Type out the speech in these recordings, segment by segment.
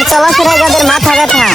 আমার চলাফেরায় যাদের মাথা ব্যথা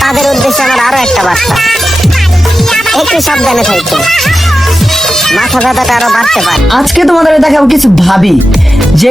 তাদের উদ্দেশ্যে আমার আরও একটা বার্তা। একটু সাবধানে থাকতে মাথা ব্যথাটা আরও বাড়তে পারে। আজকে তোমাদের দেখাবো কিছু ভাবি। যে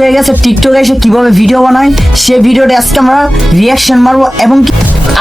হয়ে গেছে টিকটকে এসে কীভাবে ভিডিও বানায়, সে আজকে আমরা রিয়াকশন মারবো এবং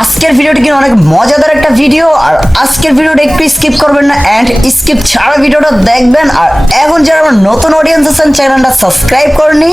আজকের ভিডিওটা কিন্তু অনেক মজাদার একটা ভিডিও আর আজকের একটু স্কিপ করবেন না অ্যান্ড স্কিপ ছাড়া ভিডিওটা দেখবেন। আর এখন যারা আমার নতুন অডিয়েন্স আছেন চ্যানেলটা সাবস্ক্রাইব করেনি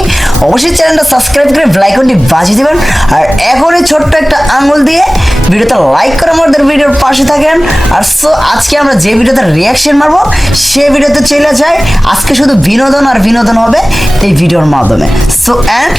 অবশ্যই চ্যানেলটা সাবস্ক্রাইব করে ব্লাইকনটি বাজিয়ে দেবেন। আর এখনই ছোট্ট একটা আঙুল দিয়ে ভিডিওতে লাইক করে আমাদের ভিডিওর পাশে থাকেন। আর সো আজকে আমরা যে ভিডিওতে রিয়াকশন মারবো সে ভিডিওতে চলে যাই আজকে শুধু বিনোদন আর বিনোদন হবে এই ভিডিওর মাধ্যমে। সো অ্যান্ড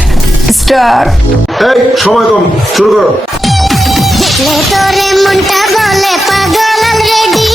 স্টার্ট এই সময় কম শুরু করো। তোরে মনটা বলে পাগল অলরেডি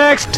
Next.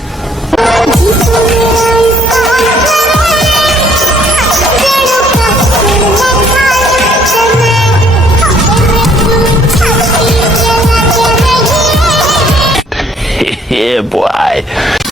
Yeah, boy.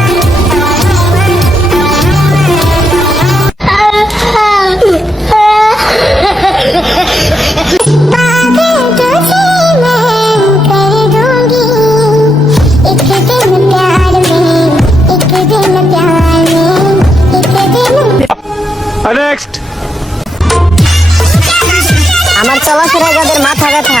চলাফেরায় যাদের মাথা ব্যথা,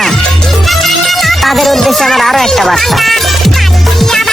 তাদের উদ্দেশ্যে আমার আরও একটা বার্তা।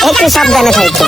একটু সাবধানে থাকতে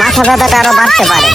মাথা ব্যথাটা আরও বাড়তে পারে।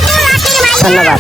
ধন্যবাদ।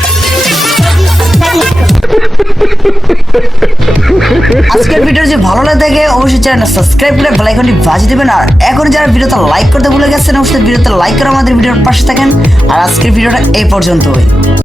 আজকের ভিডিও যে ভালো লাগে, থাকে, অবশ্যই চ্যানেলটা সাবস্ক্রাইব করে বেল আইকনটি বাজিয়ে দেবেন। আর এখন যারা ভিডিওতে লাইক করতে ভুলে গেছেন, অবশ্যই ভিডিওতে লাইক করে আমাদের ভিডিওর পাশে থাকেন। আর আজকের ভিডিওটা এই পর্যন্তই।